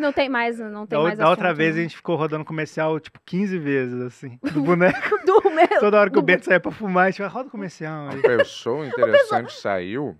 Não tem mais, não tem Da, mais da outra assunto, vez a né? gente ficou rodando comercial, tipo, 15 vezes, assim. Do boneco. Do meu- Toda hora que o Bento saía pra fumar, a gente vai, roda o comercial aí. A pessoa interessante saiu.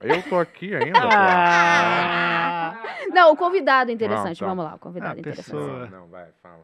Eu tô aqui ainda, pô. Ah, Não, o convidado interessante, Não, tá. vamos lá, o convidado Ah, interessante. pessoa. Não, vai, fala.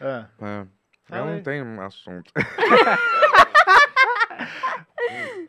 ah. É, eu não tenho um assunto.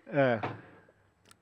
É.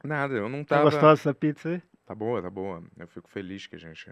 Nada, eu não Tá tava. gostosa essa pizza aí? Tá boa, tá boa. Eu fico feliz que a gente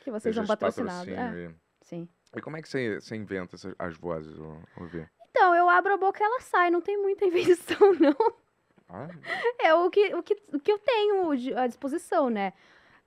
Que vocês são esse patrocinados. patrocínio É, sim. E como é que você, você inventa essas- as vozes, Vê? Então, eu abro a boca e ela sai, não tem muita invenção, não. Ah, É o que, o que, o que eu tenho de- à disposição, né?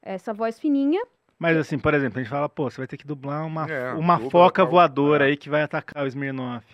Essa voz fininha. Mas assim, por exemplo, a gente fala, pô, você vai ter que dublar uma, É, uma dubla foca voadora é. aí que vai atacar o Smirnoff.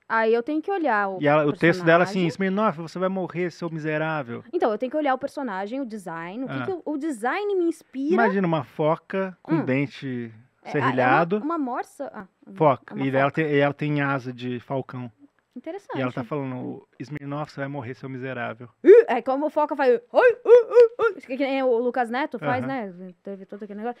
Aí eu tenho que olhar o E ela- o texto dela assim. Smirnoff, você vai morrer, seu miserável. Então, eu tenho que olhar o personagem, o design, o que, Ah. que o, o design me inspira. Imagina uma foca com Hum. dente É, serrilhado. ah, é uma, uma morsa. Ah, Foca. uma E ela, foca. tem, e ela tem asa de falcão. Interessante. E ela tá falando, "O Smirnoff, você vai morrer, seu miserável. É como o Foca faz. Ai, ai, ai, que, nem o Lucas Neto faz, Aham. né? Teve todo aquele negócio.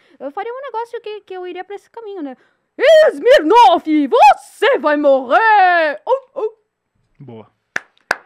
Eu faria um negócio que, que eu iria pra esse caminho, né? Smirnoff, você vai morrer! Oh, oh. Boa.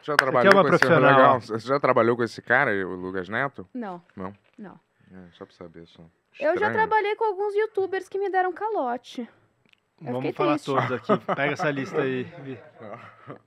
já trabalhou uma com esse legal? Você já trabalhou com esse cara, o Lucas Neto? Não, Não. não. É, só pra saber só. Eu já Estranho. trabalhei com alguns youtubers que me deram calote. Eu Vamos falar triste. todos aqui. Pega essa lista aí.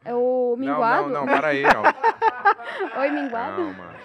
É o Minguado. Não, não, não, peraí, não. Oi, Minguado. Calma.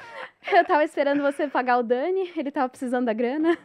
Eu tava esperando você pagar o Dani, ele tava precisando da grana.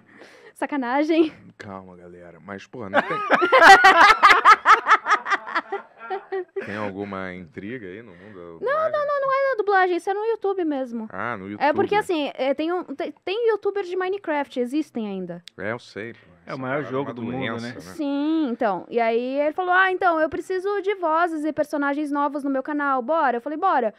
Sacanagem. Calma, galera. Mas, porra, não tem. tem alguma intriga aí no mundo? Não, não, não, Não é na dublagem, isso é no YouTube mesmo. Ah, no YouTube. É porque assim, é, tem, um, tem, tem youtubers de Minecraft, existem ainda. É, eu sei. pô. É o maior parada jogo do mundo, doença, né? Sim, então. E aí ele falou: Ah, então, eu preciso de vozes e personagens novos no meu canal. Bora? Eu falei, bora.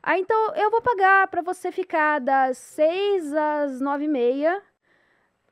Ah, então eu vou pagar pra você ficar das 6 às 9 e meia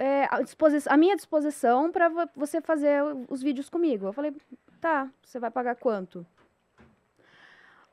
é, à, disposi- à minha disposição vo- você fazer os vídeos comigo. Eu falei, tá, você vai pagar quanto?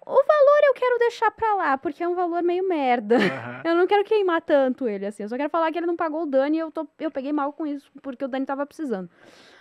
O valor eu quero deixar pra lá, porque é um valor meio merda. Aham. Eu não quero queimar tanto ele, assim. Eu só quero falar que ele não pagou o Dani e eu, tô, eu peguei mal com isso, porque o Dani tava precisando.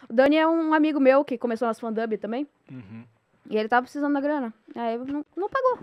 O Dani é um amigo meu que começou nas fandub também. Uhum. E ele tava precisando da grana. Aí não, não pagou.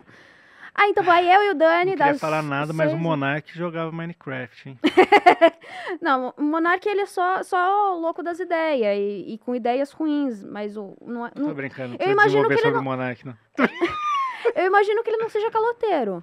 Ah, então vai eu e o Dani. Não queria das falar nada, mas o Monark jogava Minecraft, hein? Não, o Monark ele é só, só louco das ideias e, e com ideias ruins, mas o, não, é- Tô não- brincando. Não eu imagino que ele sobre não- Monark, não. eu imagino que ele não seja caloteiro.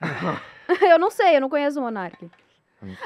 eu não sei, eu não conheço o Monark.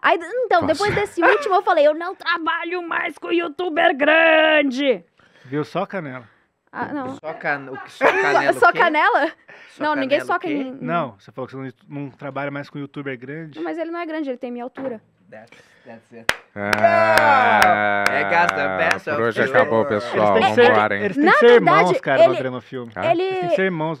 Aí, então, Nossa. depois desse último, eu falei, eu não trabalho mais com youtuber grande. Viu só canela? Ah, não. Só, can... o que só canela Só quê? canela? Só não, ninguém canela o soca em. Não, você falou que você não, não trabalha mais com youtuber grande. Mas ele não é grande, ele tem minha altura. That's, that's it. Ah, É, Por hoje acabou, Eles pessoal. têm que ser, Vambora, hein? eles têm Na que ser irmãos, verdade, cara, no ele- Adreno Filme. Ah, ele- Eles têm que ser irmãos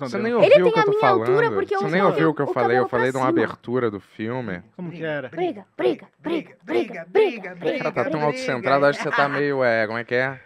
no Você nem Ele ouviu o tem que eu a tô minha altura falando? porque eu Você nem ouviu o que eu falei? Eu falei de uma abertura do filme. Como que era? Briga, briga, briga, briga, briga, briga. Cara, tá tão autocentrado, acho que você tá meio, é, como é que é?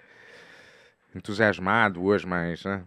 Entusiasmado hoje, mas, né?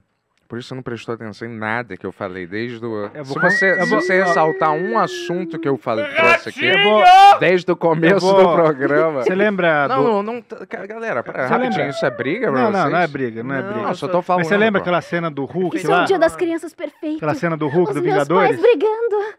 Por isso você não prestou atenção em nada que eu falei desde o... Eu Se você, eu se vou- você ressaltar um assunto que eu falei, trouxe aqui, Eu vou- desde o começo vou- do programa... Você lembra Não, do... não, não, cara, galera, pera, rapidinho, lembra? isso é briga Não, não, não é briga, não é briga. Não, eu só tô falando. Mas você lembra aquela cena do Hulk Isso é lá? o dia das crianças perfeito. Aquela cena do Hulk Os do meus Vingadores? pais brigando.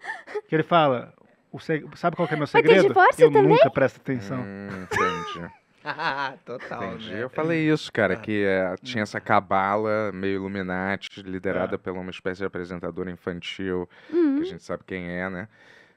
Que ele fala, o seg- sabe qual que é meu Vai ter segredo? divórcio eu também? nunca presto atenção. Hum, entendi. Total, Entendi. né? Eu falei isso, cara, que é, tinha essa cabala meio Illuminati, liderada É. por uma espécie de apresentadora infantil, que Hum. a gente sabe quem é, né?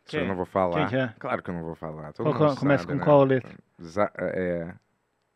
Isso eu não vou falar. Quem que é? Claro que eu não vou falar. Todo Qual- começa sabe, com né? qual letra? Za- é,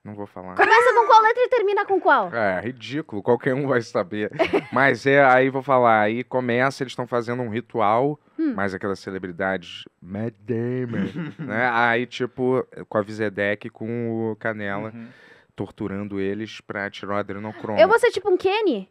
não vou falar. Começa com qual letra e termina com qual? É, ridículo, qualquer um vai saber. Mas é, aí vou falar, aí começa, eles estão fazendo um ritual, Hum. mais aquelas celebridades, Matt Damon, né? Aí, tipo, com a Vizedec com o Canela, Uhum. torturando eles pra tirar o adrenocromo. Eu vou ser tipo um Kenny?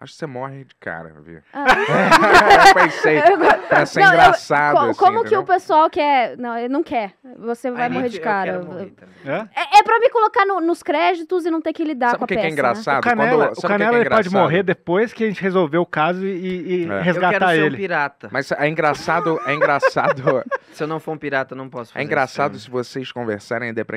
Acho que você morre de cara, Vi. Ah. eu pensei, pra ser Não, eu- engraçado, Co- assim, como que entendeu? o pessoal quer. Não, ele não quer. Você vai Ai, morrer de eu cara. quero morrer. É? É, é pra me colocar no- nos créditos e não ter que lidar Sabe com o a que, que peça. é né? engraçado? O Canela, Quando, o que que Canela é pode morrer depois que a gente resolver o caso e, e- É. Eu resgatar quero ser ele. um pirata. Mas é engraçado, é engraçado, Se eu não for um pirata, eu não posso fazer é engraçado esse se vocês conversarem ainda pra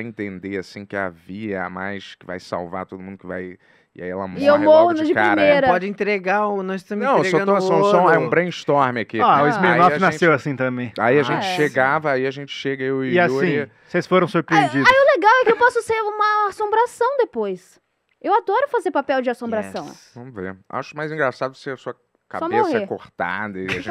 entender, assim, que a Via é a mais que vai salvar todo mundo que vai... E aí ela morre E eu morro de de cara. primeira. filme. Pode entregar o... Nós estamos Não, só entregando tô, só, só- é um brainstorm aqui. Ah, o Ah. Smirnoff Aí nasceu assim também. Aí a Ah, gente é. chegava, aí a gente chega, eu e, E Yuri... assim, vocês foram surpreendidos. O legal é que eu posso ser uma assombração depois. Eu adoro fazer papel de assombração. Yes. Vamos ver. Acho mais engraçado ser a sua cabeça cortada e a gente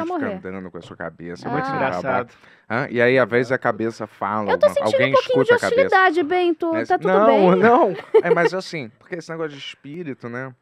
fica andando com a sua cabeça. Ah. Muito engraçado. Hã? E aí, às vezes, a cabeça fala. Eu tô sentindo alguém um pouquinho de escuta a cabeça. hostilidade, Bento. Mas- Tá tudo não, bem? não. É, mas assim, porque esse negócio de espírito, né?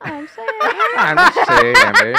Ah, não sei. Ah, não sei, é meio...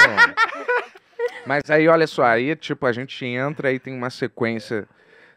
Mas aí, olha só, aí, tipo, a gente entra e tem uma sequência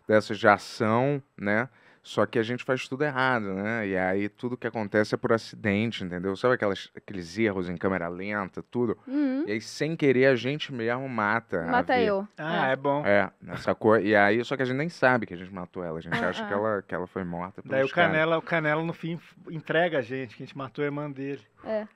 dessas de ação, né? Só que a gente faz tudo errado, né? E aí tudo que acontece é por acidente, entendeu? Sabe aquelas, aqueles erros em câmera lenta, tudo? Uhum. E aí, sem querer, a gente mesmo mata. Mata eu. Ah, é bom. É, essa cor. E aí, só que a gente nem sabe que a gente matou ela. A gente Ah, acha ah. que ela, que ela foi morta. Daí o. Canela, o Canela no fim entrega a gente, que a gente matou a irmã dele.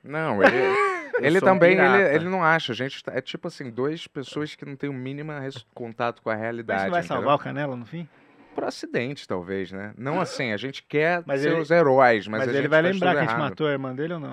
Não, ele, ele um também, ele, pirata. ele não acha. A gente tá- é tipo assim, duas pessoas que não têm o mínimo contato com a Mas realidade. você vai entendeu? salvar o Canela no fim? Por acidente, talvez, né? Não assim, a gente quer Mas ser ele- os heróis, mas, Mas, a ele vai faz lembrar tudo que a gente errado. matou a irmã dele ou não?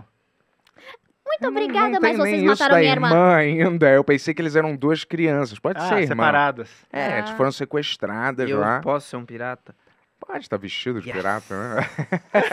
Muito Não- obrigada, não mas tem vocês nem isso mataram da minha irmã. irmã ainda. Eu pensei que eles eram duas crianças. Pode ah, ser, irmã. separadas. É, eles Ah. foram sequestradas Eu lá. posso ser um pirata? Pode estar vestido de Yes. pirata, né?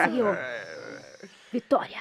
Senhor. Vitória.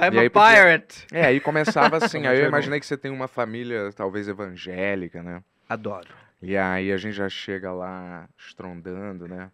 I'm E aí a pirate. É, aí começava assim. aí eu imaginei que você tem uma família, talvez evangélica, né? Adoro. E aí a gente já chega lá estrondando, né?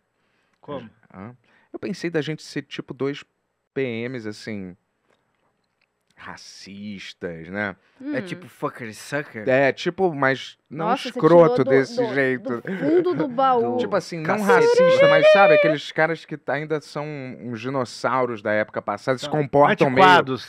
Como? Hã? Eu pensei da gente ser tipo dois PMs, assim, racistas, né? É Hum. tipo fucker e sucker. É, tipo, mas não Nossa, você escroto tirou do- desse do- jeito. Do fundo do baú. Tipo assim, não Cacete. racista, mas sabe, aqueles caras que ainda são uns dinossauros da época passada, se comportam meio. Antiquados.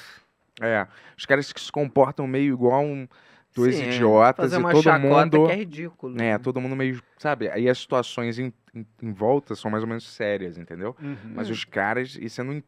É, os caras que se comportam meio igual um, dois Sim, é. idiotas Fazer e uma todo mundo. que é ridículo. É, todo mundo meio. Sabe? Aí as situações em, em, em volta são mais ou menos sérias, entendeu? Uhum. Mas os caras, e você não.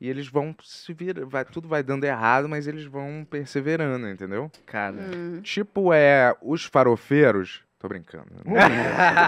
E eles vão se vir, vai, tudo vai dando errado, mas eles vão perseverando, entendeu? Cara. Hum. Tipo, é. Os farofeiros. Tô brincando. Não é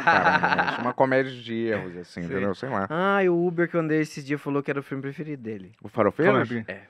caramba, mas uma comédia de erros, assim, Sim. entendeu? Sei lá. Ah, e o Uber que eu andei esses dias falou que era o filme preferido dele. O farofeiros? É.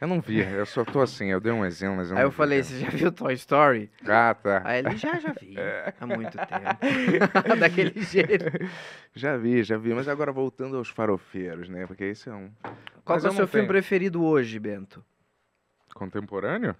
Eu não vi, eu só tô assim, eu dei um exemplo, mas eu Aí eu vi, falei, você já viu Toy Story? Ah, tá. Aí ele já, já vi. É. Há muito tempo. Daquele jeito. Já vi, já vi, mas agora voltando aos farofeiros, né? Porque esse é um. Qual é o seu filme tenho. preferido hoje, Bento? Contemporâneo?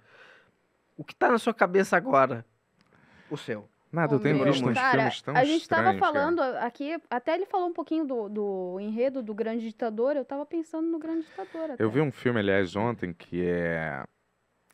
O que tá na sua cabeça agora? O seu. Nada, eu tenho visto uns Cara, filmes tão a gente tava estranhos, cara. falando aqui, até ele falou um pouquinho do, do enredo do Grande Ditador, eu tava pensando no Grande Ditador até. Eu vi um filme, aliás, ontem, que é.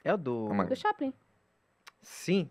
É o do. Uma- Do Chaplin, Sim.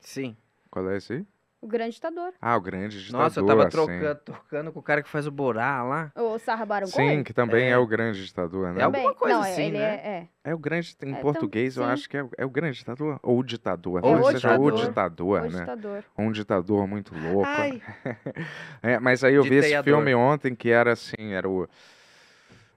Sim. Qual é esse aí? O Grande Ditador. Ah, o Grande Ditador. Nossa, eu tava assim. troca- trocando com o cara que faz o Borá lá. O Sarra Baron Sim, que também é. É. o Grande Ditador, né? É alguma coisa Não, assim, ele né? é, é. É o Grande. Em É, português, eu sim. acho que é, é o Grande Ditador. Ou o Ditador. É Talvez o seja o ditador. Ditador, o né? ditador. Um ditador muito louco. É, mas aí eu vi esse Ditador. filme ontem que era assim, era o.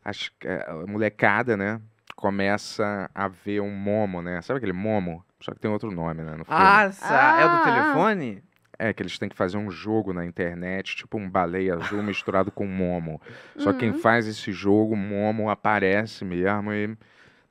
Acho que é, a molecada, né? Começa a ver um momo, né? Sabe aquele momo? Só que tem outro nome, né? No filme. Ah, é o do Ah, telefone? É, que eles têm que fazer um jogo na internet, tipo um baleia azul misturado com momo. Só que quem Uhum. faz esse jogo, o momo aparece mesmo e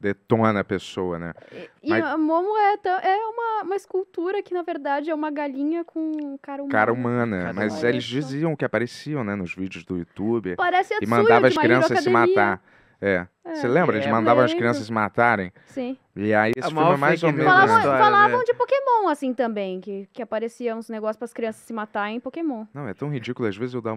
detona a pessoa, né? E, e Mas- a Momo é, é uma, uma escultura que, na verdade, é uma galinha com cara humana. Cara humana. Cara Mas humana. eles diziam que apareciam, né, nos vídeos do YouTube. Parece a E mandava as crianças se matar. É. É. Você lembra? Eles É, mandavam as crianças se matarem. Sim. E aí A esse filme é mais ou menos. Falavam, história, falavam né? de Pokémon, assim, também, que, que apareciam uns negócios para as crianças se matarem em Pokémon. Não, é tão ridículo. Às vezes eu dava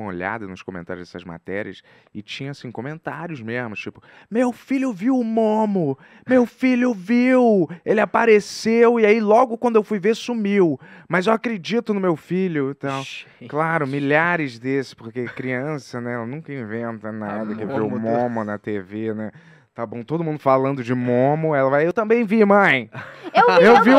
uma olhada nos comentários dessas matérias e tinha, assim, comentários mesmo, tipo, meu filho viu o Momo, meu filho viu, ele apareceu e aí logo quando eu fui ver sumiu, mas eu acredito no meu filho e tal. Gente. Claro, milhares desses, porque criança, né, ela nunca inventa nada, que vê o Momo do- Momo na TV, né? Tá bom, todo mundo falando de Momo, ela vai, eu também vi, mãe. Eu vi, Eu eu, vi vi, o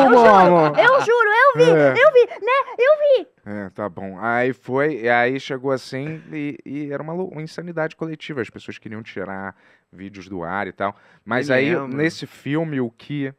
eu juro, Momo. eu juro, eu vi, É. eu vi, né? Eu vi. É, tá bom. Aí foi, e aí chegou assim, e, e era uma, uma insanidade coletiva. As pessoas queriam tirar vídeos do ar e tal. Mas Me aí, lembro. nesse filme, o que.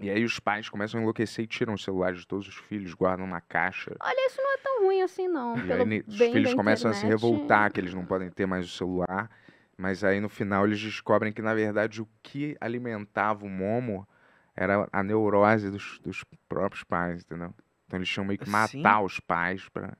E aí os pais começam a enlouquecer e tiram os celulares de todos os filhos, guardam na caixa. Olha, isso não é tão ruim assim, não. E Pelo aí os filhos da começam a se internet. revoltar, que eles não podem ter mais o celular. Mas aí no final eles descobrem que, na verdade, o que alimentava o Momo era a neurose dos, dos próprios pais, entendeu? Então eles tinham meio que Assim? matar os pais pra,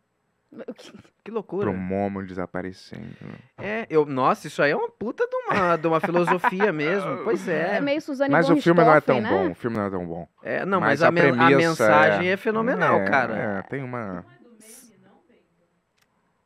Que loucura. pro Momo desaparecer, entendeu? É, eu, nossa, isso aí é uma puta de uma, de uma filosofia mesmo. Pois É é. meio Suzane Mas o filme não é tão né? bom, o filme não é tão bom. É, não, Mas mas, a a, men- a premissa mensagem é- é, fenomenal, É, cara. É, tem uma...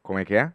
Como é que é?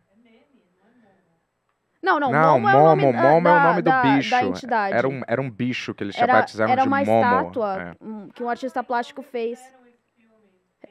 Não, não, Não, Momo, é o nome, Momo, ah, Momo é o da- nome do da- bicho. Da entidade. Era um, era um bicho que eles era, batizaram era de uma Momo. estátua é. que um artista plástico fez.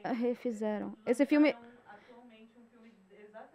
Re- Refizeram. Esse filme.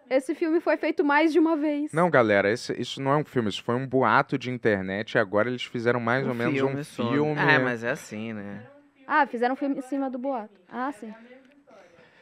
Esse filme foi feito mais de uma vez. Não, galera, esse- isso não é um filme, isso foi um boato de internet e agora eles fizeram mais ou menos um só. filme. É, mas é assim, né? Ah, fizeram um filme em cima do boato. Ah, sim.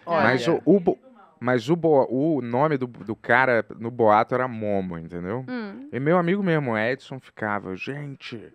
Mas o, o, mas o, bo- o nome do, do cara no boato era Momo, entendeu? Hum. E meu amigo mesmo, o Edson, ficava, gente,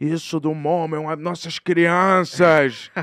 isso do Momo é uma nossas crianças.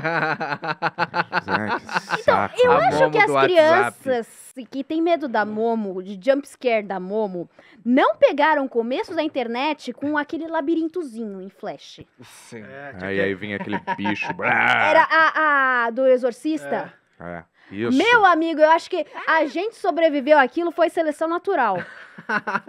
Saco. Então, Eu A acho Momo que as crianças que têm medo da Momo, de jumpscare da Momo, não pegaram o começo da internet com aquele labirintozinho em flash. Sim. É, Aí, aí vinha aquele bicho. brá. Era a, a do Exorcista. É, isso. Meu amigo, eu acho que a gente sobreviveu àquilo foi seleção natural.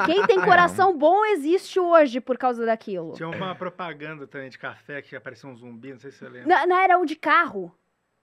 Quem tem coração bom existe hoje por causa daquilo. Tinha uma propaganda também de café que aparecia um zumbi, não sei se você lembra. Não, não era um de carro.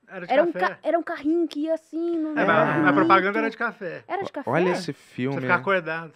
Era de Era um, café. ca- era um carrinho que ia assim. No É, a- a propaganda era de café. Era de café? Olha esse filme. você ficar acordado.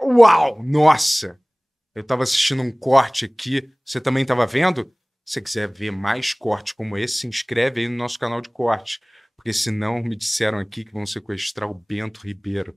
Uau! Nossa! Eu tava assistindo um corte aqui. Você também tava vendo? Se você quiser ver mais cortes como esse, se inscreve aí no nosso canal de corte. Porque senão me disseram aqui que vão sequestrar o Bento Ribeiro.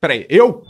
Peraí, eu?